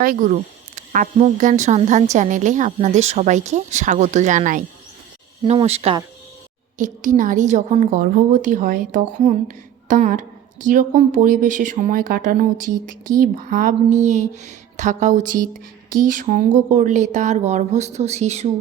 জয় গুরু। আত্মজ্ঞান সন্ধান চ্যানেলে আপনাদের সবাইকে স্বাগত জানাই। নমস্কার। একটি নারী যখন গর্ভবতী হয়, তখন তার কীরকম পরিবেশে সময় কাটানো উচিত? কী ভাব নিয়ে থাকা উচিত? কী সঙ্গ করলে তার গর্ভস্থ শিশু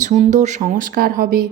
সুন্দর সংস্কার হবে?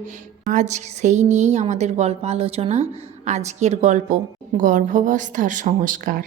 আজ সেই নিয়েই আমাদের গল্প আলোচনা, আজকের গল্প, গর্ভাবস্থার সংস্কার।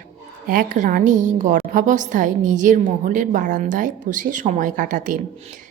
এক রানী গর্ভাবস্থায় নিজের মহলের বারান্দায় বসে সময় কাটাতেন।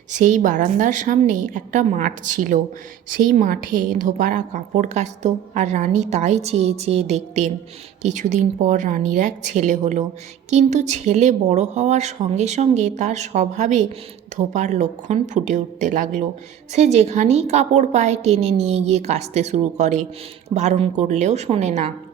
সেই বারান্দার সামনে একটা মাঠ ছিল। সেই মাঠে ধোপারা কাপড় কাচত আর রানী তাই চেয়ে চেয়ে দেখতেন। কিছুদিন পর রানীর এক ছেলে হলো। কিন্তু ছেলে বড় হওয়ার সঙ্গে সঙ্গে তার স্বভাবে ধোপার লক্ষণ ফুটে উঠতে লাগল। সে যেখানেই কাপড় পায় টেনে নিয়ে গিয়ে কাচতে শুরু করে। বারণ করলেও শোনে না।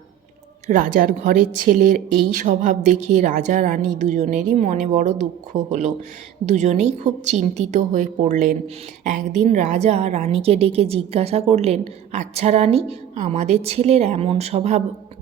রাজার ঘরের ছেলের এই স্বভাব দেখে রাজা রানী দুজনেরই মনে বড় দুঃখ হলো। দুজনেই খুব চিন্তিত হয়ে পড়লেন। একদিন রাজা রানীকে ডেকে জিজ্ঞাসা করলেন আচ্ছা রানী, আমাদের ছেলের এমন স্বভাব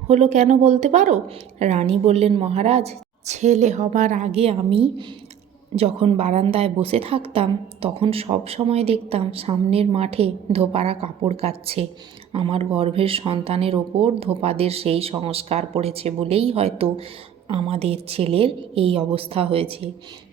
হলো কেন বলতে পারো? রানী বললেন, মহারাজ, ছেলে হবার আগে আমি যখন বারান্দায় বসে থাকতাম, তখন সব সময় দেখতাম সামনের মাঠে ধোপারা কাপড় কাচ্ছে আমার গর্ভের সন্তানের ওপর ধোপাদের সেই সংস্কার পড়েছে বলেই হয়তো আমাদের ছেলের এই অবস্থা হয়েছে।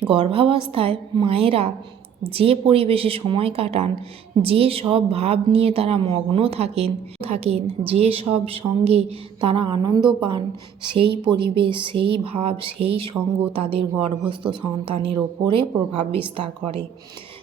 গর্ভাবস্থায় মায়েরা যে পরিবেশে সময় কাটান, যে সব ভাব নিয়ে তারা মগ্ন থাকেন থাকেন, যে সব সঙ্গে তারা আনন্দ পান, সেই পরিবেশ, সেই ভাব, সেই সঙ্গ তাদের গর্ভস্থ সন্তানের ওপরে প্রভাব বিস্তার করে।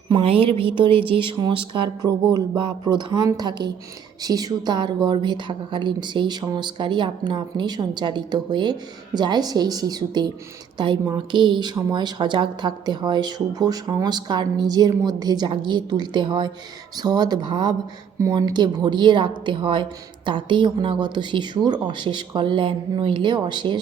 মায়ের ভিতরে যে সংস্কার প্রবল বা প্রধান থাকে, শিশু তার গর্ভে থাকাকালীন সেই সংস্কারই আপনা আপনি সঞ্চারিত হয়ে যায় সেই শিশুতে। তাই মাকে এই সময় সজাগ থাকতে হয়, শুভ সংস্কার নিজের মধ্যে জাগিয়ে তুলতে হয়, সৎ ভাব মনকে ভরিয়ে রাখতে হয়, তাতেই অনাগত শিশুর অশেষ কল্যাণ, নইলে অশেষ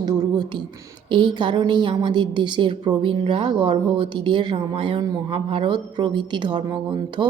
দুর্গতি। এই কারণেই আমাদের দেশের প্রবীণরা গর্ভবতীদের রামায়ণ, মহাভারত প্রভৃতি ধর্মগ্রন্থ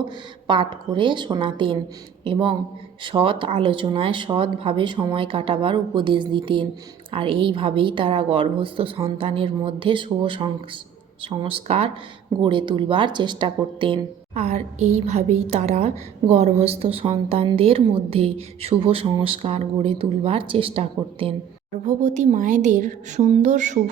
পাঠ করে শোনাতেন এবং সৎ আলোচনায় সৎভাবে সময় কাটাবার উপদেশ দিতেন। আর এইভাবেই তারা গর্ভস্থ সন্তানের মধ্যে শুভ সংস- সংস্কার গড়ে তুলবার চেষ্টা করতেন। আর এইভাবেই তারা গর্ভস্থ সন্তানদের মধ্যে শুভ সংস্কার গড়ে তুলবার চেষ্টা করতেন। গর্ভবতী মায়েদের সুন্দর শুভ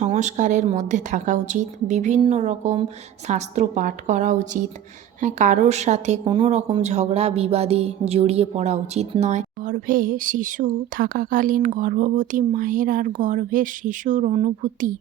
সংস্কারের মধ্যে থাকা উচিত। বিভিন্ন রকম শাস্ত্র পাঠ করা উচিত। হ্যাঁ কারোর সাথে কোনো রকম ঝগড়া, বিবাদে জড়িয়ে পড়া উচিত নয়। গর্ভে শিশু থাকাকালীন গর্ভবতী মায়ের আর গর্ভের শিশুর অনুভূতি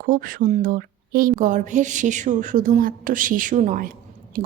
খুব সুন্দর। এই গর্ভের শিশু শুধুমাত্র শিশু নয়,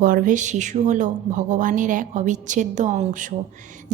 গর্ভের শিশু হলো ভগবানের এক অবিচ্ছেদ্য অংশ,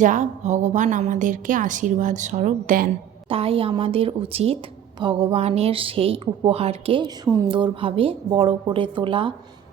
যা ভগবান আমাদেরকে আশীর্বাদ স্বরূপ দেন। তাই আমাদের উচিত ভগবানের সেই উপহারকে সুন্দরভাবে বড় করে তোলা,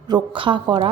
রক্ষা করা।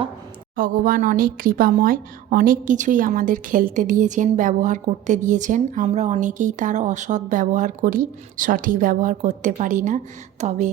ভগবান অনেক কৃপাময়, অনেক কিছুই আমাদের খেলতে দিয়েছেন, ব্যবহার করতে দিয়েছেন। আমরা অনেকেই তার অসৎ ব্যবহার করি, সঠিক ব্যবহার করতে পারি না। তবে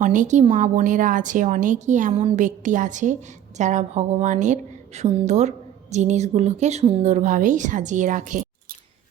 অনেকই মা বোনেরা আছে, অনেকই এমন ব্যক্তি আছে যারা ভগবানের সুন্দর জিনিসগুলোকে সুন্দরভাবেই সাজিয়ে রাখে।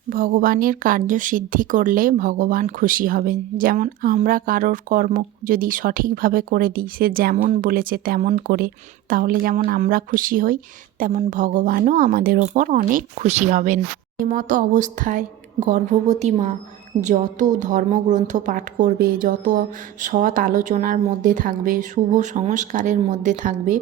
ভগবানের কার্য সিদ্ধি করলে ভগবান খুশি হবেন। যেমন আমরা কারোর কর্ম যদি সঠিকভাবে করে দিই, সে যেমন বলেছে তেমন করে। তাহলে যেমন আমরা খুশি হই, তেমন ভগবানও আমাদের ওপর অনেক খুশি হবেন। মতো অবস্থায় গর্ভবতী মা যত ধর্মগ্রন্থ পাঠ করবে, যত সৎ আলোচনার মধ্যে থাকবে, শুভ সংস্কারের মধ্যে থাকবে,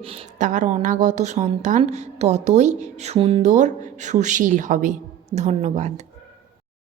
তার অনাগত সন্তান ততই সুন্দর, সুশীল হবে। ধন্যবাদ।